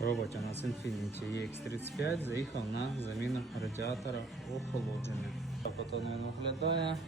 Робить у нас Infiniti EX35 заїхав на заміну радіатора охолодження. Так от він виглядає.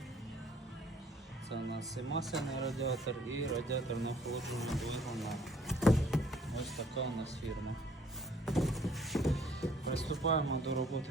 Це у нас і масляний радіатор, і радіатор на охолодження двигуна. Ось така у нас фірма. Приступаємо до роботи.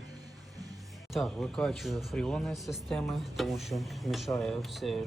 Так, викачую фріони з системи, тому що мішає все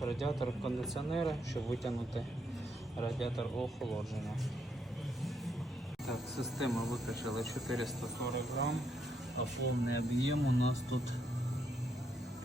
радіатор кондиціонера, щоб витягнути радіатор охолодження. Так, система викачала 440 грам, а повний об'єм у нас тут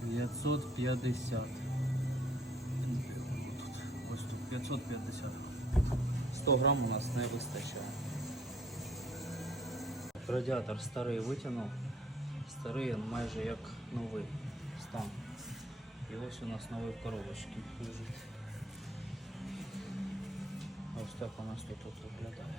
550. Ось тут 550. 100 грам у нас не вистачає. Радіатор старий витягнув. Старий майже як новий стан. І ось у нас новий в коробочці лежить. Ось так у нас тут виглядає.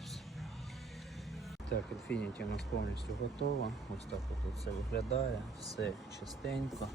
Так, Infinity у нас повністю готова. Ось так тут все виглядає, все чистенько.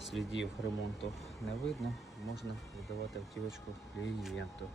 Слідів ремонту не видно, можна видавати автівочку клієнту.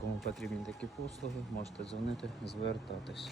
Кому потрібні такі послуги, можете дзвонити, звертатись.